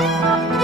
তেজ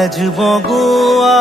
বগোয়া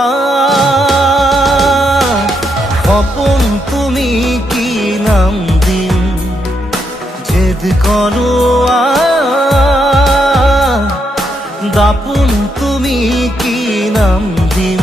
স্বপন তুমি কি নাম দিন? জেদ করোয়া দাপুন তুমি কি নাম দিন?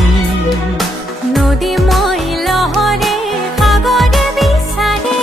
সাগরে বিচাৰে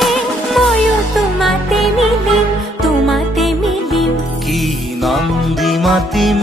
ময়ো তোমাতে মিলিম তোমাতে মিলিম কি নাম দি মাতিম?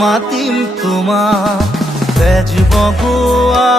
মাতিম তোমা বেজ বগুয়া।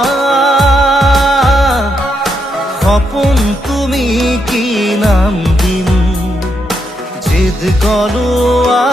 স্বপন তুমি কি নাম দিন জিদ করোয়া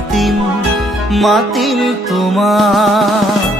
মাতিম মাতিম তোমাক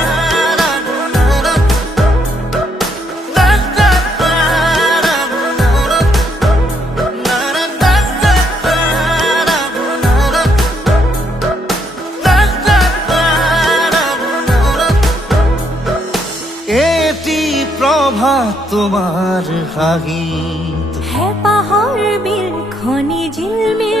তোমার হাহিত। হেঁপাহৰ বিল খনি জিলমিল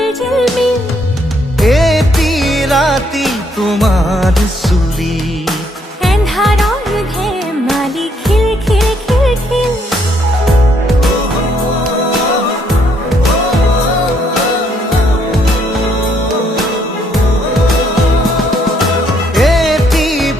এটি রাতি তোমার চুলি এন্ধাৰৰ ধেমালি খিল খিল খিল খিল।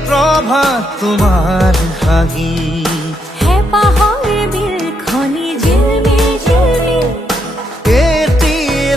প্রভাত তোমার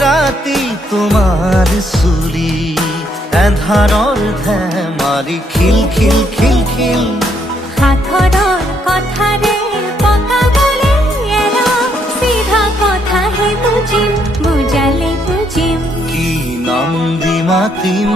রাতি তোমার চুলি এন্ধাৰৰ ধেমালি খিল খিল খিল খিল। সাঁথৰৰ কথাৰে পকাবলে এৰা চিধা কথাহে বুজিম বুজালে বুজিম কি নাম দি মাতিম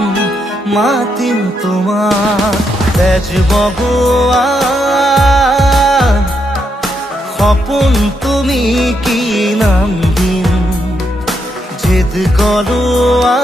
মাতিম তোমার। তেজ বগোয়া সপোন তুমি কি নাম দিন করোয়া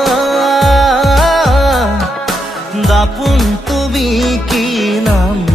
দাপুন তুমি কি নাম?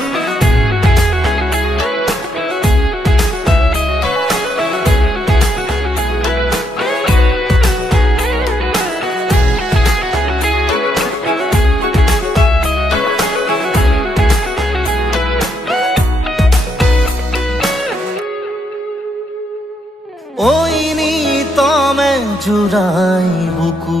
জুড়াই বুকু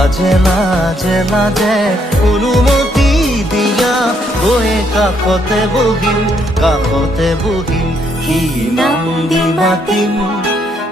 লাজে মাঝে মাঝে অনুমতি দিয়া গৈ কাষতে বহিম কাষতে বহিম কি নাম দিমাতিম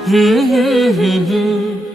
হুম হুম হুম হুম।